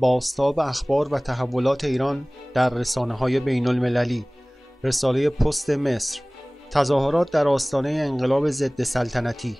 باستاب اخبار و تحولات ایران در رسانه های بین المللی رساله پست مصر تظاهرات در آستانه انقلاب ضد سلطنتی.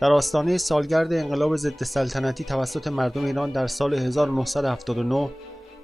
در آستانه سالگرد انقلاب ضد سلطنتی توسط مردم ایران در سال 1979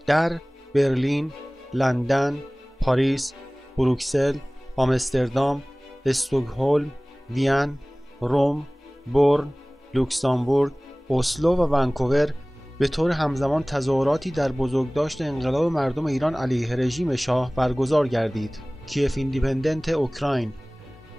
در برلین، لندن، پاریس، بروکسل، آمستردام، استکهلم، وین، روم، برن، لوکسامبورگ، اسلو و ونکوور به طور همزمان تظاهراتی در بزرگداشت انقلاب مردم ایران علیه رژیم شاه برگزار گردید. Kyiv Independent اوکراین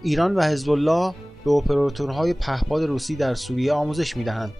ایران و حزب الله به اپراتورهای پهپاد روسی در سوریه آموزش می‌دهند.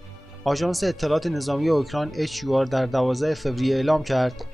آژانس اطلاعات نظامی اوکراین HUR در 12 فوریه اعلام کرد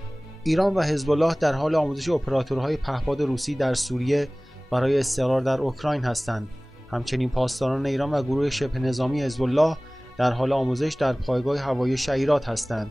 ایران و حزب الله در حال آموزش اپراتورهای پهپاد روسی در سوریه برای استقرار در اوکراین هستند. همچنین پاسداران ایران و گروه شبه نظامی حزب الله در حال آموزش در پایگاه هوایی شعیرات هستند.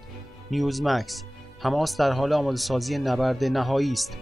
نیوز مکس حماس در حال آماده سازی نبرد نهایی است.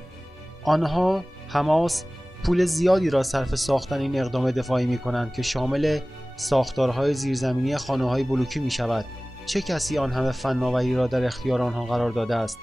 آنها حماس پول زیادی را صرف ساختن این اقدام دفاعی می کنند که شامل ساختارهای زیرزمینی خانه های بلوکی می شود. چه کسی آن همه فناوری را در اختیار آنها قرار داده است؟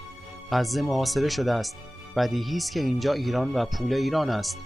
غزه محاصره شده است. بدیهی است که اینجا ایران و پول ایران است.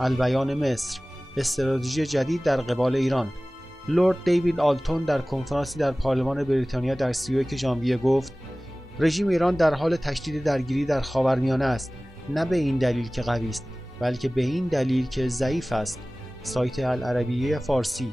البیان مصر استراتژی جدید در قبال ایران لورد دیوید آلتون در کنفرانسی در پارلمان بریتانیا در 31 ژانویه گفت رژیم ایران در حال تشدید درگیری در خاورمیانه است نه به این دلیل که قوی است بلکه به این دلیل که ضعیف است. سایت العربیه فارسی.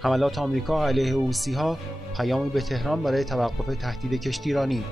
حملات آمریکا علیه ها پیامی به تهران برای توقف تهدید کشتیرانی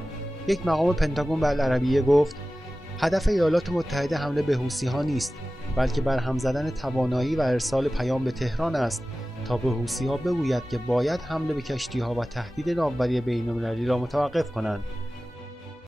یک مقام پنتاگون به العربیه گفت هدف ایالات متحده حمله به ها نیست بلکه بر هم زدن توانایی و ارسال پیام به تهران است. تا به ها بگوید که باید حمله به کشتی ها و تهدید ناوبری بین را متوقف کنند.